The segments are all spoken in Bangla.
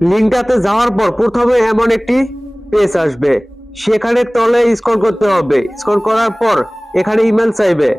লিঙ্কটাতে যাওয়ার পর প্রথমে এমন একটি পেজ আসবে। সেখানে তলে স্ক্রল করতে হবে। স্ক্রল করার পর এখানে ইমেল চাইবে।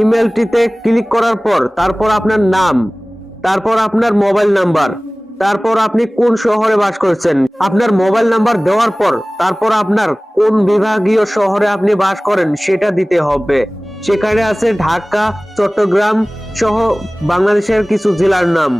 ইমেলটিতে ক্লিক করার পর তারপর আপনার নাম, তারপর আপনার মোবাইল নাম্বার, তারপর আপনি কোন শহরে বাস করছেন, আপনার মোবাইল নাম্বার দেওয়ার পর তারপর আপনার কোন বিভাগীয় শহরে আপনি বাস করেন সেটা দিতে হবে। সেখানে আছে ঢাকা, চট্টগ্রাম সহ বাংলাদেশের কিছু জেলার নাম।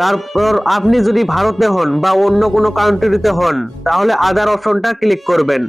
তারপর আপনি যদি ভারতে হন বা অন্য কোনো কান্ট্রিতে হন, তাহলে আদার অপশনটা ক্লিক করবেন।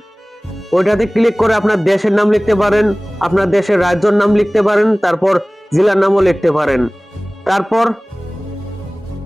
ওইটাতে ক্লিক করে আপনার দেশের নাম লিখতে পারেন, আপনার দেশের রাজ্যের নাম লিখতে পারেন, তারপর জেলার নামও লিখতে পারেন। তারপর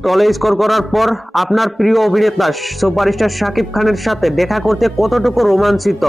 তলে স্কোর করার পর আপনার প্রিয় অভিনেতা সুপারস্টার শাকিব খানের সাথে দেখা করতে কতটুকু রোমাঞ্চিত?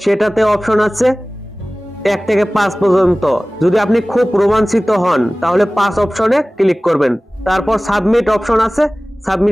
সেটাতে অপশন আছে এক থেকে পাঁচ পর্যন্ত। যদি আপনি খুব রোমাঞ্চিত হন, তাহলে পাঁচ অপশনে ক্লিক করবেন। তারপর সাবমিট অপশন আছে। সাবমিট